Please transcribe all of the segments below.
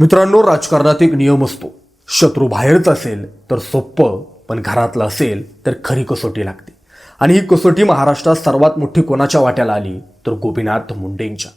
मित्रांनो राजकारणात एक नियम असतो. शत्रू बाहेरच असेल तर सोपं पण घरातलं असेल तर खरी कसोटी लागते. आणि ही कसोटी महाराष्ट्रात सर्वात मोठी कोणाच्या वाट्याला आली? तर गोपीनाथ मुंडेंच्या.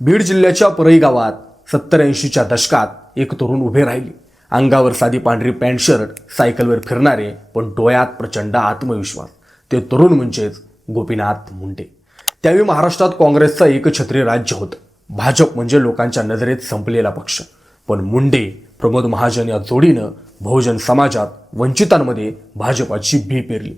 बीड जिल्ह्याच्या परई गावात सत्तर ऐंशीच्या दशकात एक तरुण उभे राहिले. अंगावर साधी पांढरी पॅन्ट शर्ट सायकलवर फिरणारे पण डोळ्यात प्रचंड आत्मविश्वास. ते तरुण म्हणजेच गोपीनाथ मुंडे. त्यावेळी महाराष्ट्रात काँग्रेसचं एकछत्री राज्य होतं. भाजप म्हणजे लोकांच्या नजरेत संपलेला पक्ष. पण मुंडे प्रमोद महाजन या जोडीनं बहुजन समाजात वंचितांमध्ये भाजपाची भी पेरली.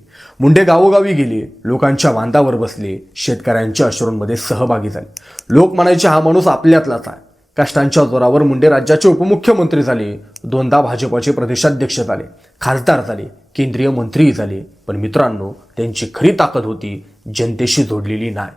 मुंडे गावोगावी गेले लोकांच्या बांधावर बसले शेतकऱ्यांच्या अश्रूंमध्ये सहभागी झाले. लोक म्हणायचे हा माणूस आपल्यातलाच आहे. कष्टांच्या जोरावर मुंडे राज्याचे उपमुख्यमंत्री झाले दोनदा भाजपाचे प्रदेशाध्यक्ष झाले खासदार झाले केंद्रीय मंत्रीही झाले पण मित्रांनो त्यांची खरी ताकद होती जनतेशी जोडलेली नाही.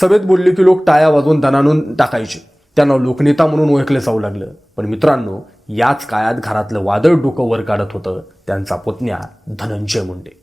सभेत बोलले की लोक टाळ्या वाजवून दणानून टाकायचे. त्यांना लोकनेता म्हणून ओळखले जाऊ लागलं. पण मित्रांनो याच काळात घरातलं वादळ डोकं वर काढत होतं त्यांचा पुतण्या धनंजय मुंडे.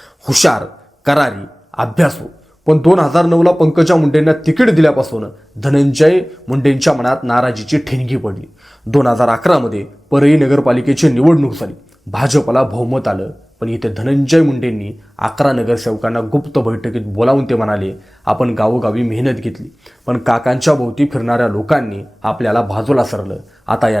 हुशार करारी अभ्यासू. पण दोन हजार नऊला पंकजा मुंडेंना तिकीट दिल्यापासून धनंजय मुंडेंच्या मनात नाराजीची ठिणगी पडली. दोन हजार अकरामध्ये परळी नगरपालिकेची निवडणूक झाली. भाजपला बहुमत आलं. पण इथे धनंजय मुंडेंनी अकरा नगरसेवकांना गुप्त बैठकीत बोलावून ते म्हणाले आपण गावोगावी मेहनत घेतली पण काकांच्या भोवती फिरणाऱ्या लोकांनी आपल्याला बाजूला सरलं. आता या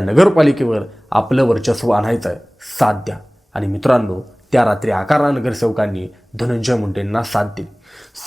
नगरपालिकेवर आपलं वर्चस्व आणायचं आहे साथ द्या. आणि मित्रांनो त्या रात्री अकरा नगरसेवकांनी धनंजय मुंडेंना साथ दिली.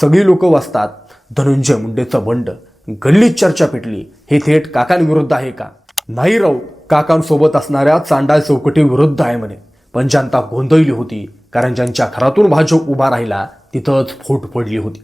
सगळी लोक वाचतात धनंजय मुंडेचं बंड गल्लीत चर्चा पेटली हे थेट काकांविरुद्ध आहे का? नाही राहू काकांसोबत असणाऱ्या चांडाळ चौकटी विरुद्ध आहे म्हणे. पण जनता गोंधळली होती कारण ज्यांच्या घरातून भाजप उभा राहिला तिथंच फूट पडली होती.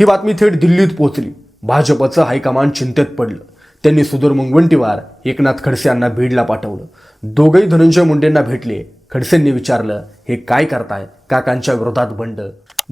ही बातमी थेट दिल्लीत पोहोचली. भाजपचं हायकमांड चिंतेत पडलं. त्यांनी सुधीर मुनगंटीवार एकनाथ खडसे यांना बीडला पाठवलं. दोघंही धनंजय मुंडेंना भेटले. खडसेंनी विचारलं हे काय करताय? काकांच्या विरोधात बंड.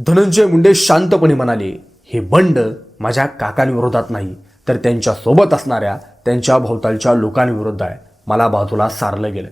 धनंजय मुंडे शांतपणे म्हणाले हे बंड माझ्या काकांविरोधात नाही तर त्यांच्यासोबत असणाऱ्या त्यांच्या भोवतालच्या लोकांविरुद्ध आहे. मला बाजूला सारलं गेलं.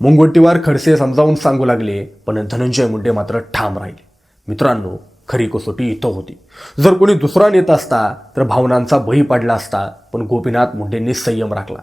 मुंगोटीवार खडसे समजावून सांगू लागले पण धनंजय मुंडे मात्र ठाम राहिले. मित्रांनो खरी कसोटी इथं होती. जर कोणी दुसरा नेता असता तर भावनांचा बळी पडला असता पण गोपीनाथ मुंडेंनी संयम राखला.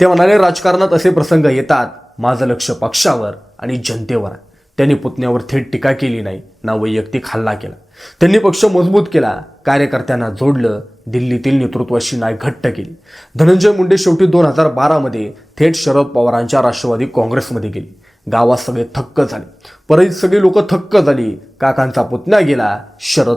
ते म्हणाले राजकारणात असे प्रसंग येतात माझं लक्ष पक्षावर आणि जनतेवर आहे. त्यांनी पुतण्यावर थेट टीका केली नाही ना वैयक्तिक हल्ला केला. त्यांनी पक्ष मजबूत केला कार्यकर्त्यांना जोडलं दिल्लीतील नेतृत्वाशी नाही घट्ट केली. धनंजय मुंडे शेवटी दोन हजार बारामध्ये थेट शरद पवारांच्या राष्ट्रवादी काँग्रेसमध्ये गेली. गावात सगळे थक्क झाले. परत सगळी लोक थक्क झाली. काकांचा पुतण्या गेला. शरद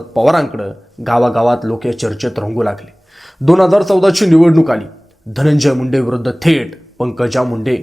पवारांकडं गावागावात लोक या चर्चेत रंगू लागले. दोन हजार चौदाची निवडणूक आली. धनंजय मुंडे विरुद्ध थेट पंकजा मुंडे.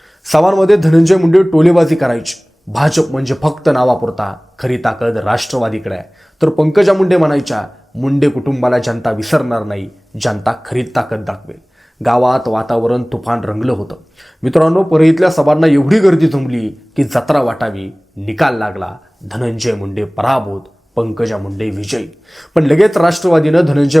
सवांमध्ये धनंजय मुंडे टोलेबाजी करायची. भाजप म्हणजे फक्त नावापुरता खरी ताकद राष्ट्रवादीकडे आहे. तर पंकजा मुंडे म्हणायच्या मुंडे कुटुंबाला जनता विसरणार नाही जनता खरी ताकद दाखवेल. गावात वातावरण तुफान रंगलं होतं. मित्रांनो परळीतल्या सभांना एवढी गर्दी जमली की जत्रा वाटावी निकाल लागला. धनंजय मुंडे पराभूत पंकजा मुंडे विजयी. पण लगेच राष्ट्रवादीनं धनंजय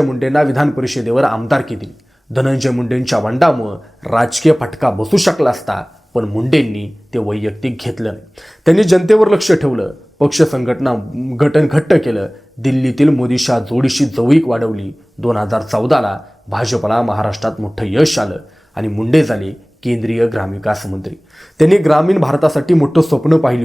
मुंडेंना विधान परिषदेवर आमदारकी दिली धनंजय मुंडेंच्या वंडामुळं राजकीय फटका बसू शकला असता पण मुंडेंनी ते वैयक्तिक घेतलं नाही. त्यांनी जनतेवर लक्ष ठेवलं. पक्ष संघटना गटन घट्ट केलं. दिल्लीतील मोदीशा जोडीशी जवळीक वाढवली. दोन हजार चौदाला भाजपला महाराष्ट्रात मोठं यश आलं आणि मुंडे झाले केंद्रीय ग्रामविकास मंत्री. त्यांनी ग्रामीण भारतासाठी मोठं स्वप्न पाहिली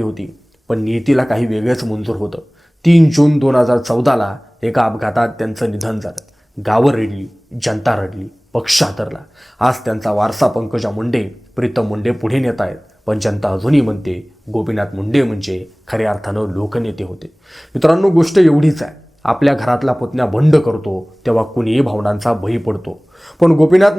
होती पण नियतीला काही वेगळंच मंजूर होतं. तीन जून दोन हजार चौदाला एका अपघातात त्यांचं निधन झालं. गावं रडली जनता रडली. पक्ष हातरला आज त्यांचा वारसा पंकजा मुंडे प्रीतम मुंडे पुढे नेत आहेत. पण जनता अजूनही म्हणते गोपीनाथ मुंडे म्हणजे खऱ्या अर्थानं लोकनेते होते. मित्रांनो गोष्ट एवढीच आहे. आपल्या घरातला पुतण्या बंड करतो तेव्हा कुणीही भावनांचा बळी पडतो. पण गोपीनाथ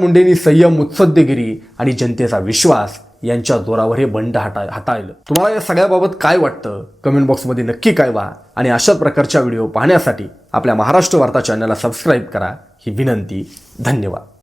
मुंडेंनी संयम मुत्सद्देगिरी आणि जनतेचा विश्वास यांच्या जोरावर हे बंड हाता हाताळलं. तुम्हाला या सगळ्याबाबत काय वाटतं? कमेंट बॉक्समध्ये नक्की काय व्हा आणि अशा प्रकारच्या व्हिडिओ पाहण्यासाठी आपल्या महाराष्ट्र वार्ता चॅनलला सबस्क्राईब करा. ही विनंती धन्यवाद.